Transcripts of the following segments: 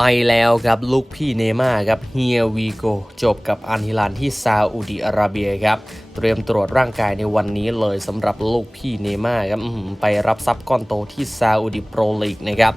ไปแล้วครับลูกพี่เนม่าครับเฮียวีโกจบกับอันฮิลันที่ซาอุดิอาระเบียครับเตรียมตรวจร่างกายในวันนี้เลยสำหรับลูกพี่เนม่าครับไปรับทรัพย์ก้อนโตที่ซาอุดิโปรลีกนะครับ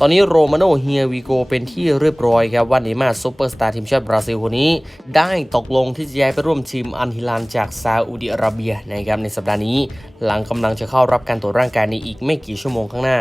ตอนนี้โรมาโนเฮียวีโกเป็นที่เรียบร้อยครับว่าเนมาซูเปอร์สตาร์ทีมชาติบราซิลคนนี้ ได้ตกลงที่จะย้ายไปร่วมทีมอันฮิลานจากซาอุดิอาระเบียนะครับในสัปดาห์นี้ หลังกำลังจะเข้ารับการตรวจร่างกายในอีกไม่กี่ชั่วโมงข้างหน้า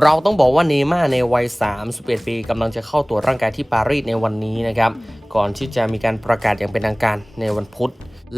เราต้องบอกว่าเนม่าในวัย 31 ปีกำลังจะเข้าตรวจร่างกายที่ปารีสในวันนี้นะครับ ก่อนที่จะมีการประกาศอย่างเป็นทางการในวันพุธ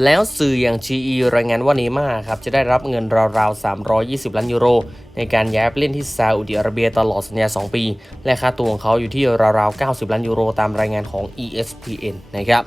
แล้วสื่ออย่าง GE รายงานว่าเนม่าครับจะได้รับเงินราวๆ 320 ล้านยูโร ในการย้ายไปเล่นที่ซาอุดิอาระเบียตลอดสัญญา 2 ปี และค่าตัวของเขาอยู่ที่ราวๆ 90 ล้านยูโรตามรายงานของ ESPN นะครับ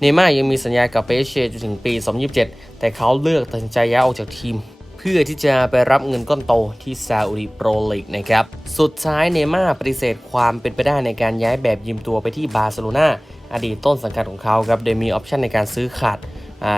เนม่ายังมีสัญญากับเปเช่จนถึงปี 2027 แต่เขาเลือกตัดสินใจย้ายออกจากทีมเพื่อที่จะไปรับเงินก้อนโตที่ซาอุดิโปรลีกนะครับ สุดท้ายเนม่าปฏิเสธความเป็นไปได้ในการย้ายแบบยืมตัวไปที่บาร์เซโลนาอดีตต้นสังกัดของเขาครับโดยมีออปชันในการซื้อขาด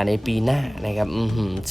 ในปีหน้านะครับ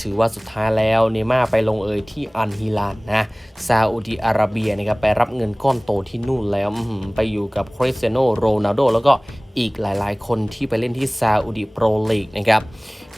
ถือว่าสุดท้ายแล้วเนม่าไปลงเอยที่อันฮิลานนะซาอุดิอาระเบียนะครับไปรับเงินก้อนโตที่นู่นแล้วไปอยู่กับคริสเตียโนโรนัลโดแล้วก็อีกหลายๆ คนที่ไปเล่นที่ซาอุดิโปรลีกนะครับ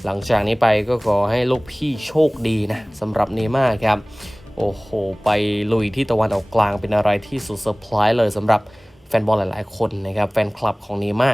หลังจากนี้ไปก็ขอให้ลูกพี่โชคดีนะสำหรับเนม่าครับโอ้โห ไปลุยที่ตะวันออกกลางเป็นอะไรที่สุดเซอร์ไพรส์เลยสำหรับแฟนบอลหลาย ๆ คนนะครับ แฟนคลับของเนม่า